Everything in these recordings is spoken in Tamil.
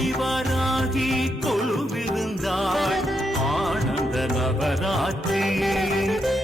ஆதிவராகி கொழுவிருந்தாள் ஆனந்த நவராத்திரி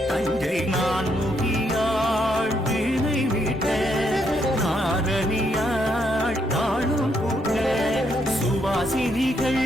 தஞ்சை நான் முகியாள் வீணை விட்ட நாரணியாள் தாழும் கூட்ட சுவாசினிகள்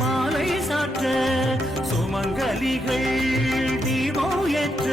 மாலை சாற்ற சுமங்கலிகள் தீபம் ஏற்ற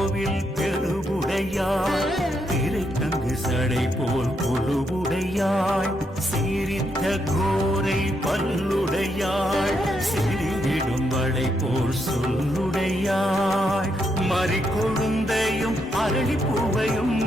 கோவில் தெருவுடையாய் திரைத்தங்கு சடை போல் பொருவுடையாய் சீரித்த கோரை பல்லுடையாய் சிறிவிடும் வடை போல் சொல்லுடையாய். மறிக்கொழுந்தையும் அருளிப்பூவையும்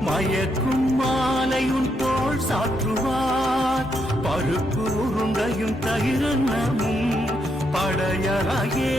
மயக்கும் மாலையும் தோல் சாற்றுவார். பருப்பு உருண்டையும் தயிரன்னமும் படையராயே